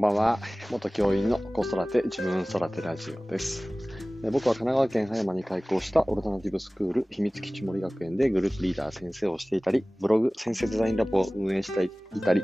んばんは。元教員の子育て自分育てラジオです。僕は神奈川県葉山に開校したオルタナティブスクール秘密基地森学園でグループリーダー先生をしていたり、ブログ先生デザインラボを運営していたり、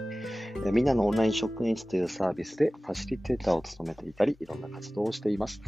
みんなのオンライン職員室というサービスでファシリテーターを務めていたり、いろんな活動をしています。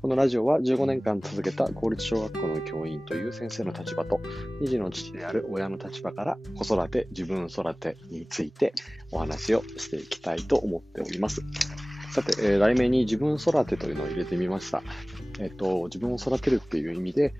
このラジオは15年間続けた公立小学校の教員という先生の立場と、2児の父である親の立場から子育て、自分育てについてお話をしていきたいと思っております。さて、えー、題名に自分育てというのを入れてみました。えっ、と、自分を育てるっていう意味で、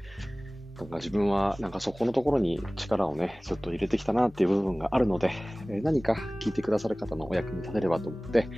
なんか自分はなんかそこのところに力をね、ずっと入れてきたなっていう部分があるので、えー、何か聞いてくださる方のお役に立てればと思って、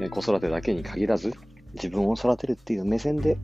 え、子育てだけに限らず、自分を育てるっていう目線で、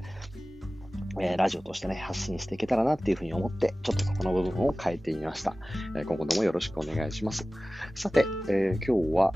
え、ラジオとしてね、発信していけたらなっていうふうに思って、ちょっとそこの部分を変えてみました。え今後ともよろしくお願いします。さて、え今日は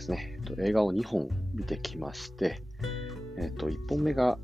ですね、えっと、映画を2本見てきまして、えっと、1本目が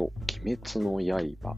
と、鬼滅の刃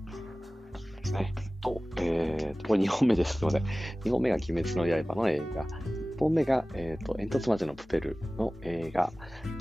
ですね。と、えー、と、これ2本目です。すいません。2本目が鬼滅の刃の映画。1本目が、えー、と、煙突町のプペルの映画。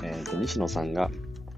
えー、と、西野さんが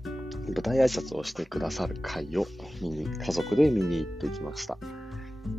舞台挨拶をしてくださる回を見に、家族で見に行ってきました。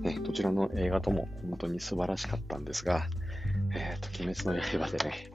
ね、どちらの映画とも本当に素晴らしかったんですが、えっ、ー、と、鬼滅の刃でね、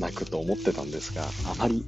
泣くと思ってたんですが、あまり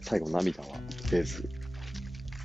最後涙は出ず、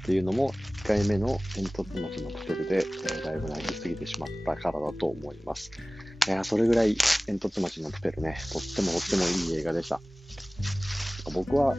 っていうのも、1回目の煙突町のプペルで、えー、だいぶ泣きすぎてしまったからだと思います。いやそれぐらい煙突町のプペルね、とってもとってもいい映画でした。僕は、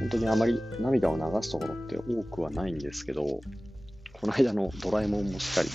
本当にあまり涙を流すところって多くはないんですけど、この間のドラえもんもしっかり、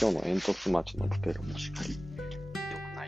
今日の煙突町のプペルもしっかり、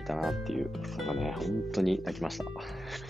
たなっていう、なんかね、本当に泣きました。め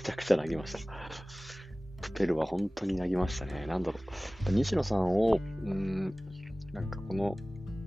ちゃくちゃ泣きました。プペルは本当になぎましたね。なんだろう。西野さんを、うん、なんかこの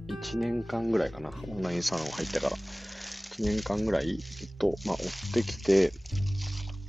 1年間ぐらいかな、オンラインサロン入ってから、1年間ぐらいずっと、まあ、追ってきて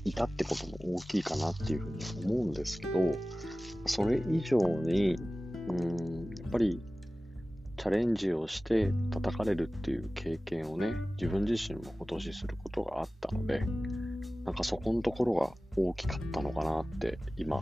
いたってことも大きいかなっていうふうに思うんですけど、それ以上に、うん、やっぱりチャレンジをして叩かれるっていう経験をね、自分自身も今年することがあったので、なんかそこのところが大きかったのかなって今、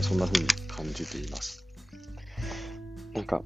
そんな風に感じています。なんか、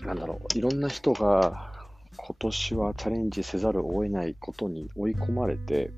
なんだろう、いろんな人が今年はチャレンジせざるを得ないことに追い込まれて、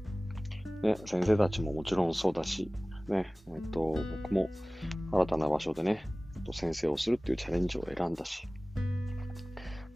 ね、先生たちももちろんそうだし、ね、えっと、僕も新たな場所でね、先生をするっていうチャレンジを選んだし、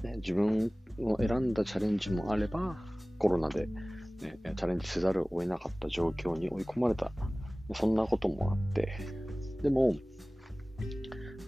ね、自分を選んだチャレンジもあれば、コロナでね、チャレンジせざるを得なかった状況に追い込まれた、そんなこともあって、でも、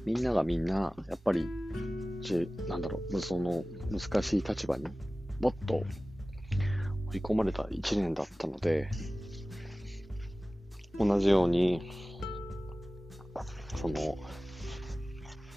みんながみんな、やっぱり、じなんだろう、その難しい立場にもっと追い込まれた一年だったので、同じように、その、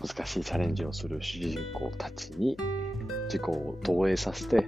難しいチャレンジをする主人公たちに自己を投影させて、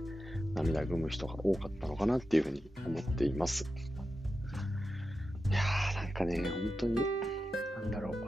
涙ぐむ人が多かったのかなっていうふうに思っています。いやー、なんかね、本当に、なんだろう。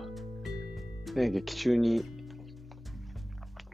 ね、劇中に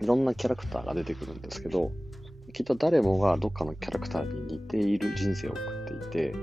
いろんなキャラクターが出てくるんですけど、きっと誰もがどっかのキャラクターに似ている人生を送っていて、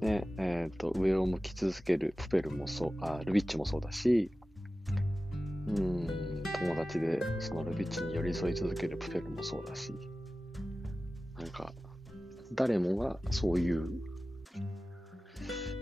ね、えっ、ー、と、上を向き続けるプペルもそう、あ、ルビッチもそうだし、うん、友達でそのルビッチに寄り添い続けるプペルもそうだし、なんか、誰もがそういう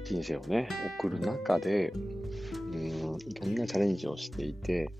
人生をね、送る中で、うん、いろんなチャレンジをしていて、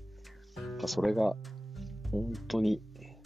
それが本当に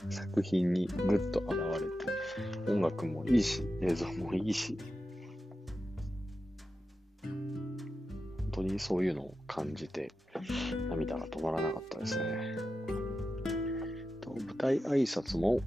作品にぐっと現れて、音楽もいいし、映像もいいし、本当にそういうのを感じて、涙が止まらなかったですね。と舞台挨拶も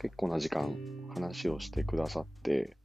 結構な時間話をしてくださって、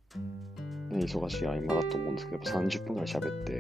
ね、忙しい合間だと思うんですけど、30分ぐらい喋って、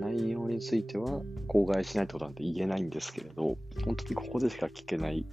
内容については口外しないってことなんて言えないんですけれど、本当にここでしか聞けない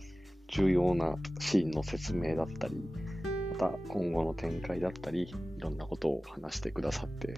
重要なシーンの説明だったり、また今後の展開だったり、いろんなことを話してくださって、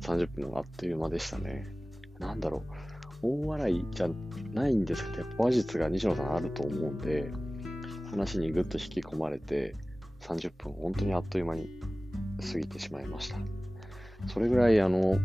30分のあっという間でしたね。なんだろう、大笑いじゃないんですけど、やっぱ話術が西野さんあると思うんで、話にぐっと引き込まれて、30分、本当にあっという間に過ぎてしまいました。それぐらい、あの、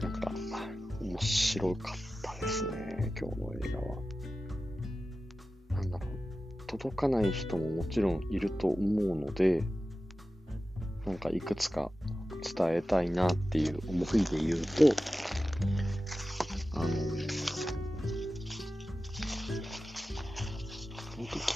なんか、面白かったですね、今日の映画は。なんだろう、届かない人ももちろんいると思うので、なんかいくつか伝えたいなっていう思いで言うと、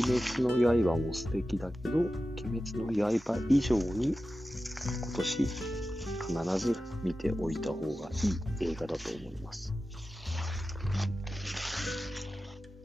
滅の刃も素敵だけど、鬼滅の刃以上に今年必ず見ておいた方がいい映画だと思います。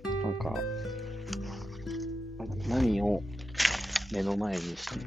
なんか、何を目の前にして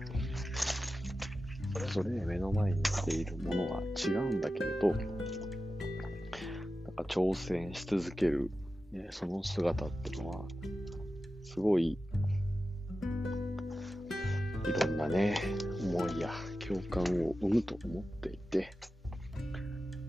それぞれ目の前にしているものは違うんだけれど、なんか挑戦し続ける、ね、その姿っていうのは、すごい、いろんなね、思いや共感を生むと思っていて、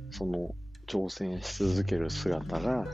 その挑戦し続ける姿が、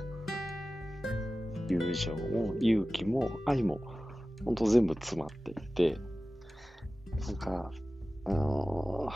友情も勇気も愛も、ほんと全部詰まっていて、なんか、あの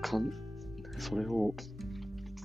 かん、それを、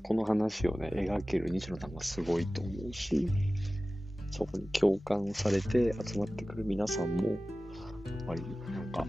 この話をね、描ける西野さんがすごいと思うし、そこに共感されて集まってくる皆さんも、やっぱりなんか、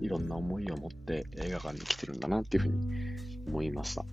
いろんな思いを持って映画館に来てるんだなっていうふうに思いました。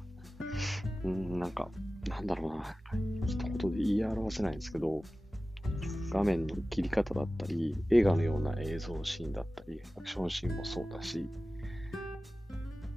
うん、なんか、なんだろうな、一言で言い表せないんですけど、画面の切り方だったり、映画のような映像シーンだったり、アクションシーンもそうだし、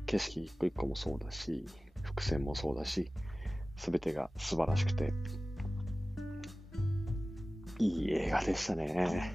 景色一個一個もそうだし、伏線もそうだし、すべてが素晴らしくて、いい映画でしたね。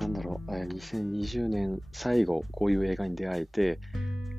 なんだろう、2020年最後、こういう映画に出会えて、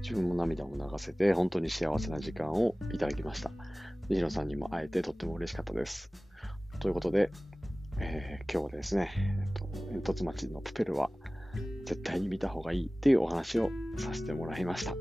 自分も涙を流せて、本当に幸せな時間をいただきました。西野さんにも会えてとっても嬉しかったです。ということで、えー、今日はですね、えっと、煙突町のプペルは絶対に見た方がいいっていうお話をさせてもらいました。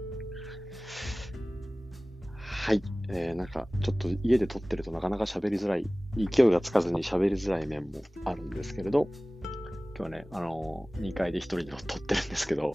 はい。えー、なんか、ちょっと家で撮ってるとなかなか喋りづらい、勢いがつかずに喋りづらい面もあるんですけれど、今日はね、あのー、2階で1人で撮ってるんですけど、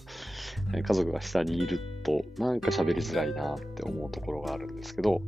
家族が下にいると、なんか喋りづらいなって思うところがあるんですけど、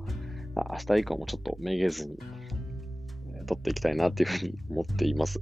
明日以降もちょっとめげずに取っていきたいなっていうふうに思っています。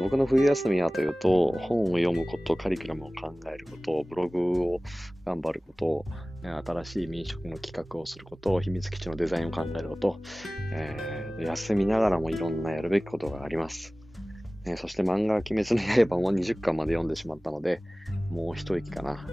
僕の冬休みはというと、本を読むこと、カリキュラムを考えること、ブログを頑張ること、新しい民宿の企画をすること、秘密基地のデザインを考えること、えー、休みながらもいろんなやるべきことがあります。え、そして漫画、鬼滅の刃も20巻まで読んでしまったので、もう一息かな。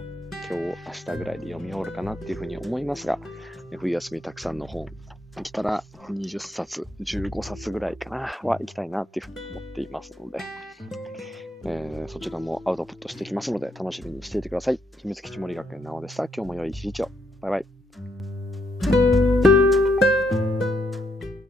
今日、明日ぐらいで読み終わるかなっていうふうに思いますが、冬休みたくさんの本来たら20冊、15冊ぐらいかな、は行きたいなっていうふうに思っていますので、えー、そちらもアウトプットしていきますので、楽しみにしていてください。秘密基地森学園なおでした。今日も良い一日を。バイバイ。